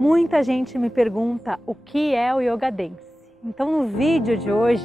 Muita gente me pergunta o que é o Yoga Dance. Então, no vídeo de hoje,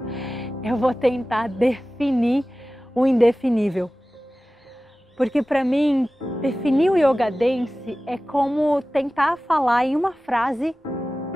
eu vou tentar definir o indefinível. Porque para mim, definir o Yoga Dance é como tentar falar em uma frase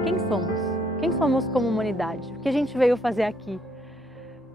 quem somos. Quem somos como humanidade? O que a gente veio fazer aqui?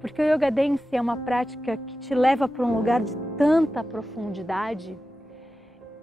Porque o Yoga Dance é uma prática que te leva para um lugar de tanta profundidade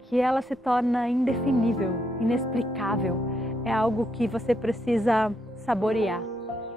que ela se torna indefinível, inexplicável. É algo que você precisa saborear,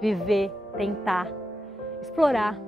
viver, tentar, explorar.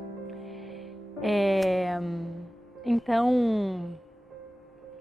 É... Então,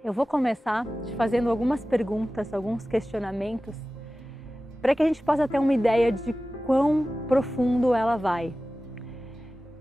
eu vou começar te fazendo algumas perguntas, alguns questionamentos, para que a gente possa ter uma ideia de quão profundo ela vai.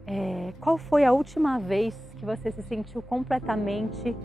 É... Qual foi a última vez que você se sentiu completamente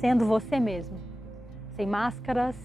sendo você mesmo, sem máscaras,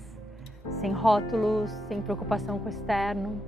sem rótulos, sem preocupação com o externo.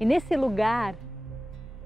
E nesse lugar,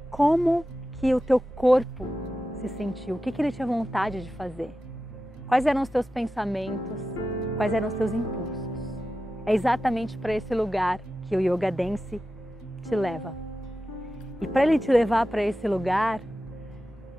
como que o teu corpo se sentiu? O que, que ele tinha vontade de fazer? Quais eram os teus pensamentos? Quais eram os teus impulsos? É exatamente para esse lugar que o Yoga Dance te leva. E para ele te levar para esse lugar,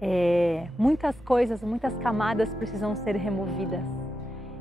é, muitas coisas, muitas camadas precisam ser removidas.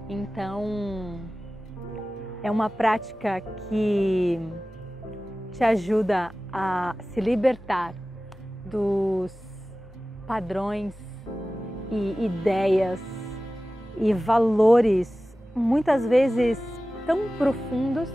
Então, é uma prática que te ajuda a se libertar dos padrões e ideias e valores muitas vezes tão profundos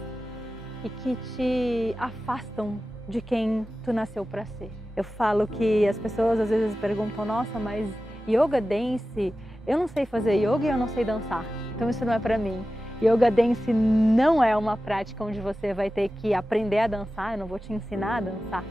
e que te afastam de quem tu nasceu para ser. Eu falo que as pessoas às vezes perguntam: "Nossa, mas yoga dance, eu não sei fazer yoga e eu não sei dançar. Então isso não é para mim". Yoga dance não é uma prática onde você vai ter que aprender a dançar, eu não vou te ensinar a dançar.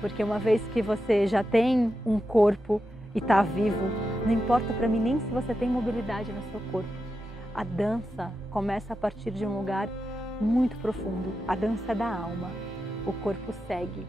Porque uma vez que você já tem um corpo e está vivo, não importa para mim nem se você tem mobilidade no seu corpo. A dança começa a partir de um lugar muito profundo. A dança da alma. O corpo segue.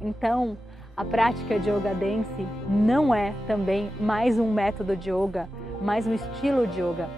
Então, a prática de yoga dance não é também mais um método de yoga, mais um estilo de yoga.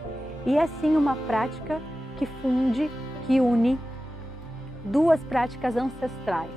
E é sim uma prática que funde, que une duas práticas ancestrais,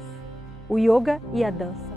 o yoga e a dança.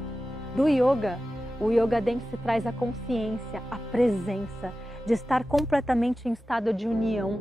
Do yoga, o yoga dance traz a consciência, a presença de estar completamente em estado de união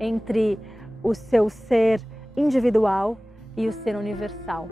entre o seu ser individual e o ser universal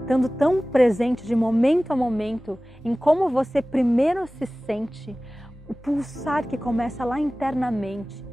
estando tão presente de momento a momento em como você primeiro se sente, o pulsar que começa lá internamente,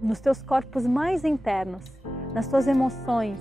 nos teus corpos mais internos, nas tuas emoções,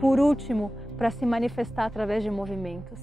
por último, para se manifestar através de movimentos.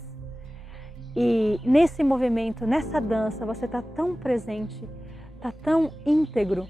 E nesse movimento, nessa dança, você está tão presente, está tão íntegro,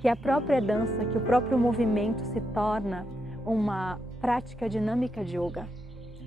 que a própria dança, que o próprio movimento se torna uma prática dinâmica de yoga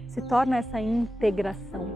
se torna essa integração,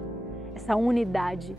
essa unidade.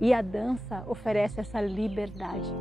E a dança oferece essa liberdade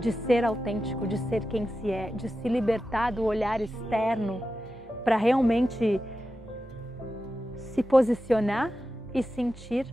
de ser autêntico, de ser quem se é, de se libertar do olhar externo para realmente se posicionar e sentir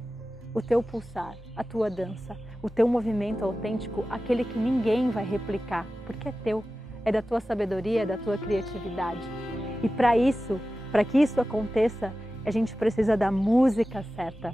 o teu pulsar, a tua dança, o teu movimento autêntico, aquele que ninguém vai replicar, porque é teu, é da tua sabedoria, é da tua criatividade. E para isso, para que isso aconteça, a gente precisa da música certa,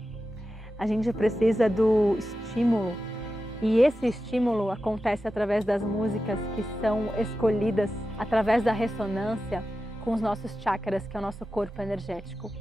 a gente precisa do estímulo. E esse estímulo acontece através das músicas que são escolhidas através da ressonância com os nossos chakras, que é o nosso corpo energético.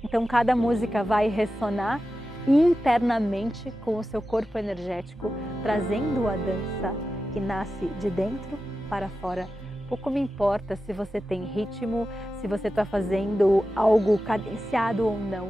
Então, cada música vai ressonar internamente com o seu corpo energético, trazendo a dança que nasce de dentro para fora Pouco me importa se você tem ritmo, se você está fazendo algo cadenciado ou não.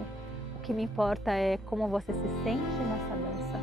O que me importa é como você se sente nessa dança.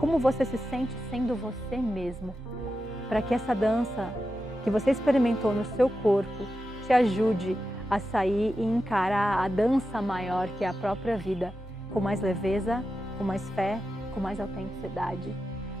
Como você se sente sendo você mesmo. Para que essa dança que você experimentou no seu corpo te ajude a sair e encarar a dança maior que é a própria vida com mais leveza, com mais fé, com mais autenticidade,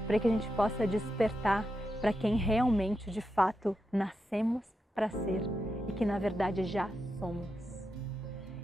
para que a gente possa despertar para quem realmente, de fato, nascemos para ser e que na verdade já somos.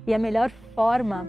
E a melhor forma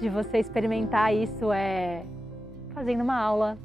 de você experimentar isso é fazendo uma aula,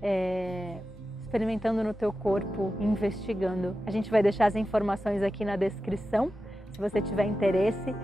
é, experimentando no teu corpo, investigando. A gente vai deixar as informações aqui na descrição, se você tiver interesse,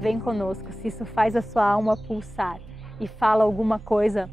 vem conosco. Se isso faz a sua alma pulsar e fala alguma coisa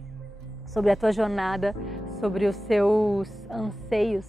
sobre a tua jornada, sobre os seus anseios,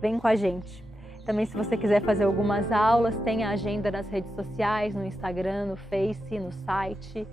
vem com a gente. Também se você quiser fazer algumas aulas, tem a agenda nas redes sociais, no Instagram, no Face, no site,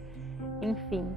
enfim.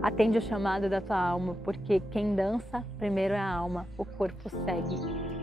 Atende o chamado da tua alma, porque quem dança primeiro é a alma, o corpo segue.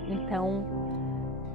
Então,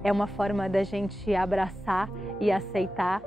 é uma forma da gente abraçar e aceitar,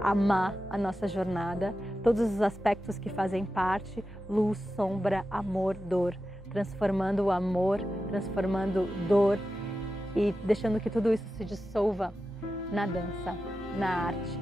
amar a nossa jornada, todos os aspectos que fazem parte, luz, sombra, amor, dor, transformando o amor, transformando dor e deixando que tudo isso se dissolva na dança, na arte,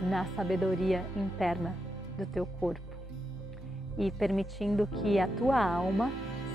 na sabedoria interna do teu corpo e permitindo que a tua alma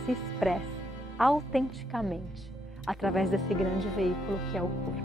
se expresse autenticamente através desse grande veículo que é o corpo.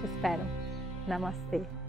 Te espero. Namastê.